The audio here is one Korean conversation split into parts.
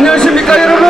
안녕하십니까 여러분?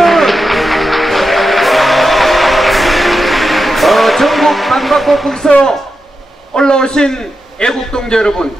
어, 전국 방방곡곡에서 올라오신 애국동지 여러분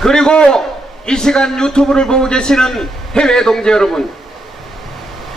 그리고 이 시간 유튜브를 보고 계시는 해외 동지 여러분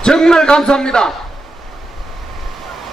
정말 감사합니다.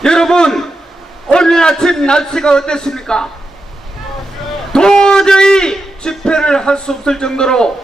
여러분 오늘 아침 날씨가 어땠습니까? 도저히 집회를 할 수 없을 정도로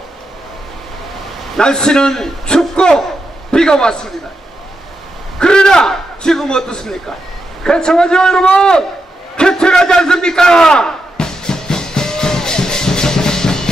날씨는 춥고 비가 왔습니다. 그러나 지금 어떻습니까? 쾌청하죠 여러분? 쾌청하지 않습니까?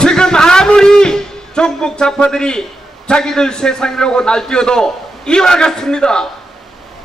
지금 아무리 종북 좌파들이 자기들 세상이라고 날뛰어도 이와 같습니다.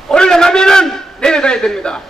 올라가면은 내려가야 됩니다.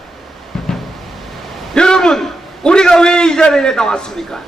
여러분 우리가 왜 이 자리에 나왔습니까?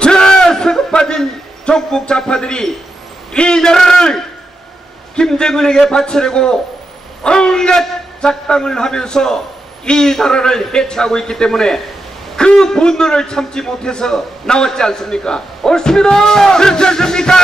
저 서급 빠진 종북 좌파들이 이 나라를 김정은에게 바치려고 온갖 작당을 하면서 이 나라를 해체하고 있기 때문에 그 분노를 참지 못해서 나왔지 않습니까? 옳습니다! 그렇지 않습니까?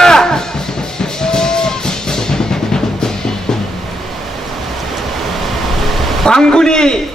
반군이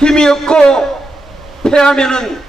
힘이 없고 패하면은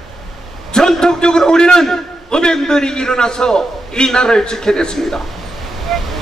전통적으로 우리는 음행들이 일어나서 이 나라를 지켜야 됐습니다.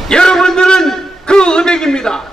여러분들은 그 음행입니다.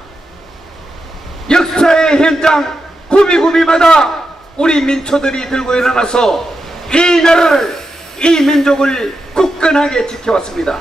역사의 현장 구비구비마다 우리 민초들이 들고 일어나서 이 나라를 이 민족을 굳건하게 지켜왔습니다.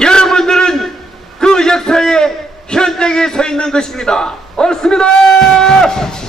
여러분들은 그 역사의 현장에 서 있는 것입니다. 옳습니다.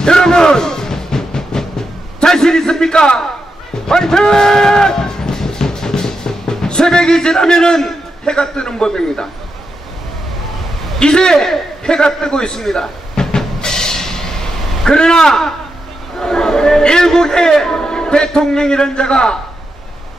여러분 자신 있습니까? 화이팅! 지나면은 해가 뜨는 법입니다. 이제 해가 뜨고 있습니다. 그러나 일국의 대통령이라는 자가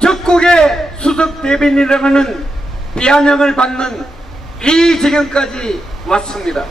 적국의 수석 대변이라는 비아냥을 받는 이 지경까지 왔습니다.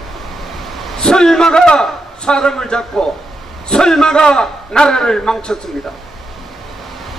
설마가 사람을 잡고 설마가 나라를 망쳤습니다.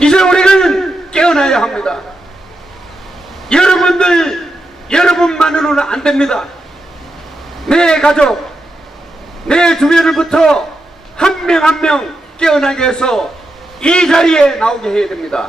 이제 우리는 깨어나야 합니다. 여러분들, 여러분만으로는 안 됩니다. 내 가족, 내 주변을부터 한 명 한 명 깨어나게 해서 이 자리에 나오게 해야 됩니다.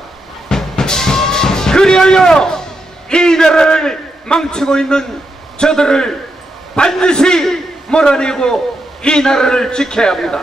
그리하여 이 나라를 망치고 있는 저들을 반드시 몰아내고 이 나라를 지켜야 합니다.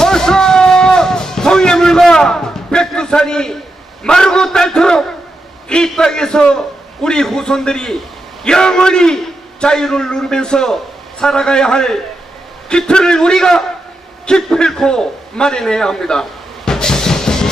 어서 동해물과 백두산이 마르고 닳도록 이 땅에서 우리 후손들이 영원히 자유를 누리면서 살아가야 할 기틀을 우리가 기필코 마련해야 합니다.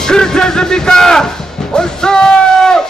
그렇지 않습니까? 어서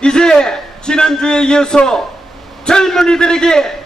이제 지난주에 이어서 젊은이들에게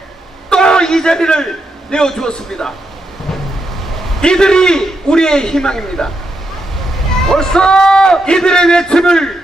또 이 자리를 내어주었습니다. 이들이 우리의 희망입니다. 벌써 이들의 외침을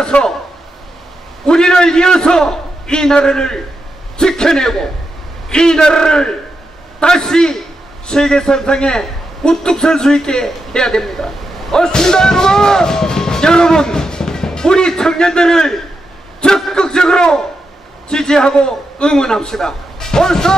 깨어나서 우리를 이어서 이 나라를 지켜내고 이 나라를 다시 세계선상에 우뚝 설 수 있게 해야 됩니다. 맞습니다 여러분! 여러분 우리 청년들을 적극적으로 지지하고 응원합시다. 벌써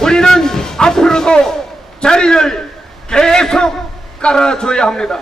우리는 앞으로도 자리를 계속 깔아줘야 합니다.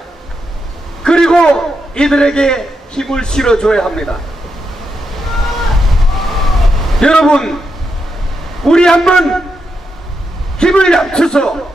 그리고 이들에게 힘을 실어줘야 합니다. 여러분, 우리 한번 힘을 합쳐서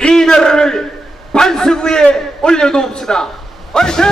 이 나라를 반석 위에 올려놓읍시다. 화이팅!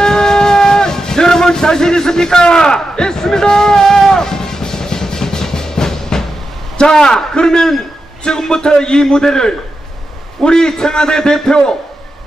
여러분 자신 있습니까? 있습니다! 자, 그러면 지금부터 이 무대를 우리 청와대 대표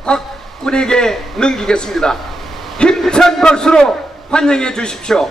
박군에게 넘기겠습니다. 힘찬 박수로 환영해 주십시오.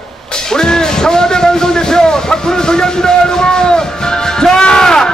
우리 청와대 방송대표 박훈을 소개합니다, 여러분! 자!